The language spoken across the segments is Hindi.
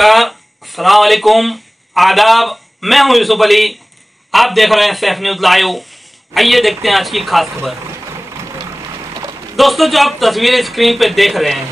नमस्कार सलाम वालेकुम आदाब, मैं हूँ यूसुफ अली। आप देख रहे हैं सैफ न्यूज़ लाइव। आइए देखते हैं आज की खास खबर। दोस्तों, जो आप तस्वीरें स्क्रीन पे देख रहे हैं,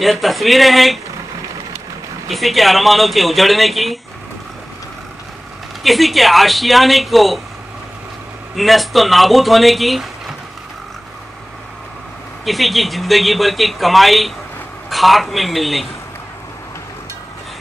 यह तस्वीरें हैं किसी के अरमानों के उजड़ने की, किसी के आशियाने को नस्तो नाबूद होने की, किसी की ज़िंदगी भर की कमाई खाक में मिलने की।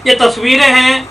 ये तस्वीरें हैं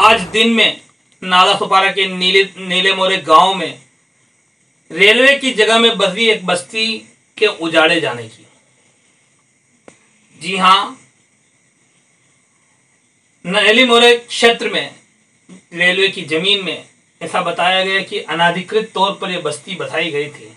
आज दिन में, नाला सुपारा के नीले नीले मोरे गाँव में, रेलवे की जगह में बसी एक बस्ती के उजाड़े जाने की। जी हाँ नहली मोरे क्षेत्र में, रेलवे की ज़मीन में ऐसा बताया गया कि अनाधिकृत तौर पर यह बस्ती बसाई गई थी।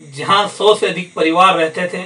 जहाँ सौ से अधिक परिवार रहते थे।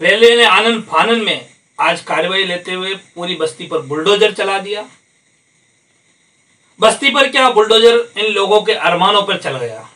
रेलवे ने आनंद फानन में आज कार्रवाई लेते हुए पूरी बस्ती पर बुलडोजर चला दिया। बस्ती पर क्या बुलडोजर इन लोगों के अरमानों पर चल गया?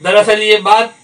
दरअसल ये बात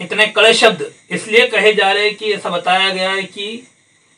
इतने कड़े शब्द इसलिए कहे जा रहे हैं कि ऐसा बताया गया है कि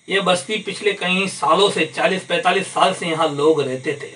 यह बस्ती पिछले कई सालों से 40-45 साल से यहाँ लोग रहते थे।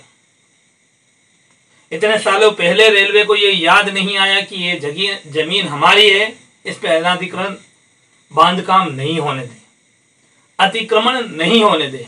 इतने सालों पहले रेलवे को यह याद नहीं आया कि ये जगह, ज़मीन हमारी है, इस पर अनाधिकरण बाँध काम नहीं होने दे। अतिक्रमण नहीं होने दे।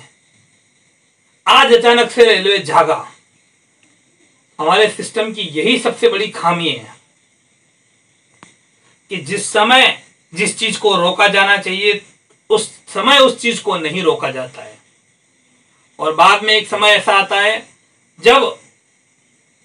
आज अचानक से रेलवे जागा। हमारे सिस्टम की यही सबसे बड़ी खामी है कि जिस समय जिस चीज़ को रोका जाना चाहिए, उस समय उस चीज़ को नहीं रोका जाता है। और बाद में एक समय ऐसा आता है, जब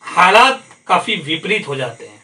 हालात काफ़ी विपरीत हो जाते हैं।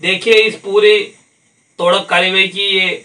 देखिए इस पूरे तोड़क कार्यवाही की ये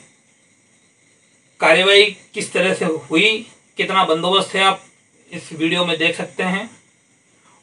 कार्यवाही किस तरह से हुई कितना बंदोबस्त है आप इस वीडियो में देख सकते हैं।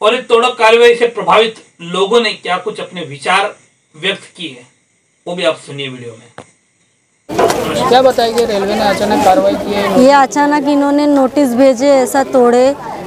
और इस तोड़क कार्यवाही से प्रभावित लोगों ने क्या कुछ अपने विचार व्यक्त किए हैं वो भी आप सुनिए वीडियो में। क्या बताएँगे रेलवे ने अचानक कार्रवाई की है? ये अचानक इन्होंने नोटिस भेजे ऐसा तोड़े।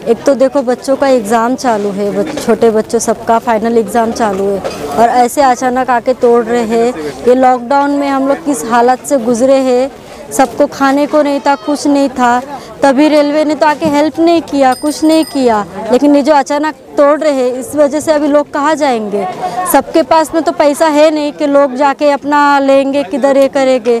एक तो देखो बच्चों का एग्ज़ाम चालू है बच, छोटे बच्चों सबका फाइनल एग्ज़ाम चालू है। और ऐसे अचानक आके तोड़ रहे हैं। ये लॉकडाउन में हम लोग किस हालत से गुजरे हैं सबको खाने को नहीं था, कुछ नहीं था। तभी रेलवे ने तो आके हेल्प नहीं किया, कुछ नहीं किया। लेकिन ये जो अचानक तोड़ रहे, इस वजह से अभी लोग कहाँ जाएँगे? सबके पास में तो पैसा है नहीं कि लोग जाके अपना लेंगे, किधर ये करेंगे।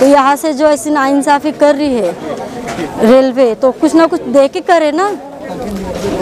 तो यहाँ से जो ऐसी नाइंसाफ़ी कर रही है रेलवे तो कुछ ना कुछ दे के करे ना।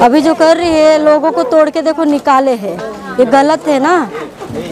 अभी जो कर रही है, लोगों को तोड़ के देखो निकाले है। ये गलत है ना।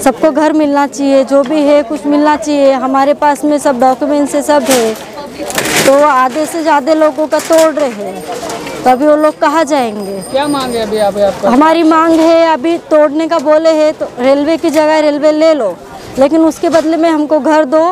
सबको घर मिलना चाहिए जो भी है कुछ मिलना चाहिए। हमारे पास में सब डॉक्यूमेंट्स है सब है। तो आधे से ज़्यादा लोगों का तोड़ रहे हैं। तो अभी वो लोग कहाँ जाएँगे? क्या मांग है अभी अभी आपका? हमारी मांग है अभी तोड़ने का बोले है तो रेलवे की जगह रेलवे ले लो। लेकिन उसके बदले में हमको घर दो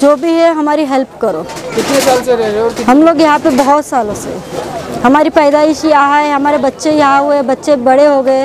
जो भी है हमारी हेल्प करो। कितने साल से रह रहे हो हम लोग यहाँ पे बहुत सालों से। हमारी पैदाइश यहाँ है हमारे बच्चे यहाँ हुए बच्चे बड़े हो गए।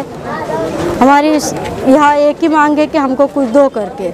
हमारी यहाँ एक ही मांग है कि हमको कुछ दो करके।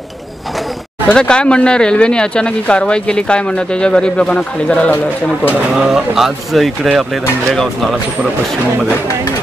तसं काय म्हणणं आहे? रेल्वेने अचानक ही कारवाई केली काय म्हणणं त्याच्या गरीब लोकांना खाली करायला लावलं अचानक अ, आज इकडे आपल्या इथं निरेगाव नालासोपारा पश्चिमेमध्ये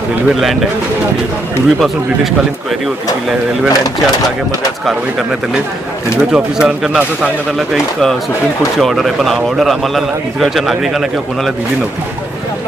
रेल्वे लँड आहे. जी पूर्वीपासून ब्रिटिशकालीन क्वेरी होती की लै- रेल्वे लँडच्या जागेमध्ये आज कारवाई करण्यात आली रेल्वेच्या ऑफिसरांकडनं असं सांगण्यात आलं की एक अ, सुप्रीम कोर्टची ऑर्डर आहे पण ऑर्डर आम्हाला ना- इथल्या नागरिकांना किंवा कोणाला दिली नव्हती.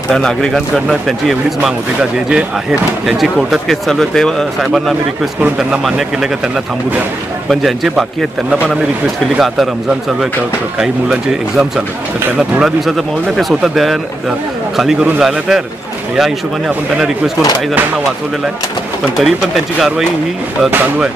त्या नागरिकांकडनं त्यांची एवढीच माग होती का? जे जे आहेत ज्यांची कोर्टात केस चालू आहे ते साहेबांना आम्ही रिक्वेस्ट करून त्यांना मान्य केलं का? त्यांना थांबू द्या. पण ज्यांचे बाकी आहेत त्यांना पण आम्ही रिक्वेस्ट केली का? आता रमजान चालू आहे का- काही मुलांचे एक्झाम चालू आहे तर त्यांना थोडा दिवसाचं माहोल नाही ते स्वतः द्या खाली करून जायला तयार या हिशोबाने आपण त्यांना रिक्वेस्ट करून काही जणांना वाचवलेलं आहे. पण तरी पण त्यांची कारवाई ही चालू आहे.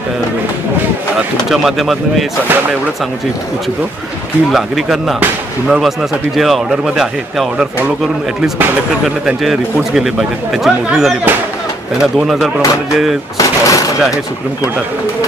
तुमच्या माध्यमातून मी सरकारला एवढंच सांगू इच्छ- इच्छितो की नागरिकांना पुनर्वासनासाठी जे ऑर्डरमध्ये आहे त्या ऑर्डर फॉलो करून ॲटलिस्ट कलेक्टरकडनं त्यांचे रिपोर्ट्स गेले पाहिजेत. त्याची मोजणी झाली पाहिजे. त्यांना दोन हजार प्रमाणे जे ऑर्डरमध्ये आहे सुप्रीम कोर्टात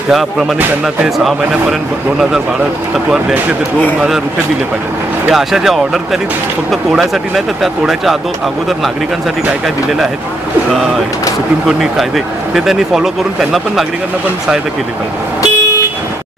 त्याप्रमाणे त्यांना ते सहा महिन्यापर्यंत दोन हजार भाडं तत्वावर द्यायचे ते दोन हजार रुपये दिले पाहिजेत या अशा ज्या ऑर्डर त्यांनी फक्त तोडायसाठी नाही तर त्या तोडायच्या अदो अगोदर नागरिकांसाठी काय काय दिलेले आहेत सुप्रीम कोर्टनी कायदे ते त्यांनी फॉलो करून त्यांना पण नागरिकांना पण सहायता केली पाहिजे.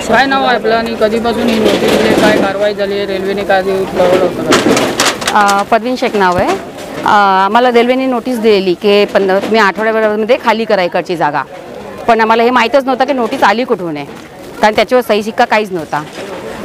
काय नाव आहे आपलं आणि कधीपासून ही नोटीस? काय कारवाई झाली आहे? रेल्वेने काय कळवलं होतं परवीन शेख नाव आहे. आम्हाला रेल्वेने नोटीस दिलेली की पण तुम्ही आठवड्याभरामध्ये खाली करा इकडची जागा. पण आम्हाला हे माहीतच नव्हतं की नोटीस आली कुठून आहे. कारण त्याच्यावर सही शिक्का काहीच नव्हता.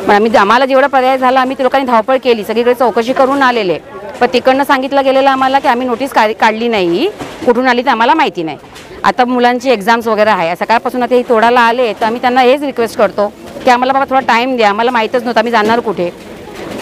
पण आम्ही आम्हाला जेवढा पर्याय झाला आम्ही ते लोकांनी धावपळ केली. सगळीकडे चौकशी करून आलेले. पण तिकडनं सांगितलं गेलेलं आम्हाला की आम्ही नोटीस का काढली नाही. कुठून आली ते आम्हाला माहिती नाही. आता मुलांची एक्झाम्स वगैरे आहे. सकाळपासून आता हे तोडायला आले तर आम्ही त्यांना हेच रिक्वेस्ट करतो की आम्हाला बाबा थोडा टाईम द्या. आम्हाला माहीतच नव्हतं आम्ही जाणार कुठे.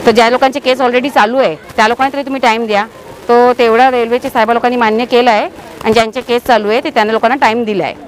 तर ज्या लोकांचे केस ऑलरेडी चालू आहे त्या लोकांना तरी तुम्ही टाईम द्या. तो तेवढा रेल्वेचे साहेब लोकांनी मान्य केलं आहे आणि ज्यांचे केस चालू आहे ते त्यांना लोकांना टाईम दिला आहे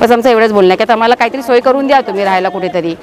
बस आमचं एवढंच बोलणं आहे. की आम्हाला काहीतरी सोय करून द्या तुम्ही राहायला कुठेतरी?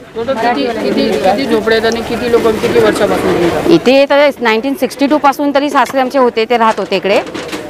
इथे तर नाईन्टीन सिक्स्टी टू पासून तरी सासरे आमचे होते ते राहत होते इकडे.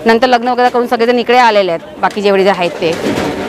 नंतर लग्न वगैरे करून सगळेजण इकडे आलेले आहेत. बाकी जेवढे जे आहेत ते.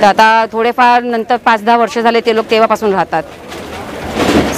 तर आता थोडेफार नंतर पाच दहा वर्ष झाले ते लोक तेव्हापासून राहतात.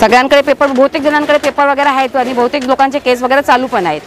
सगळ्यांकडे पेपर बहुतेक जणांकडे पेपर वगैरे आहेत आणि बहुतेक लोकांचे केस वगैरे चालू पण आहेत.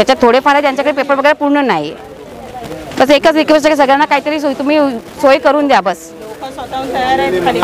त्याच्यात थोडेफार आहे ज्यांच्याकडे पेपर वगैरे पूर्ण नाही. बस एकच रिक्वेस्ट आहे सगळ्यांना काहीतरी सोय तुम्ही सोय करून द्या बस.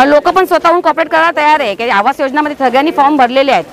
लोक पण स्वतःहून कॉपरेट करायला तयार आहे की आवास योजनामध्ये सगळ्यांनी फॉर्म भरलेले आहेत.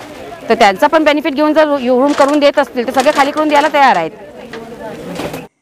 तर त्यांचा पण बेनिफिट घेऊन जर रूम करून देत असतील तर सगळे खाली करून द्यायला तयार आहेत.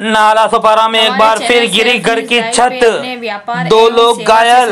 नाला सोपारा में एक बार फिर गिरी घर की छत। दो लोग घायल।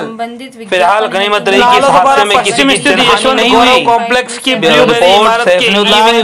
फ़िलहाल गनीमत रही कि हादसे में किसी की नहीं हुई। कॉम्प्लेक्स की ब्लूबेरी इमारत के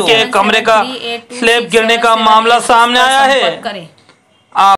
के कमरे का स्लेब गिरने का मामला सामने आया है।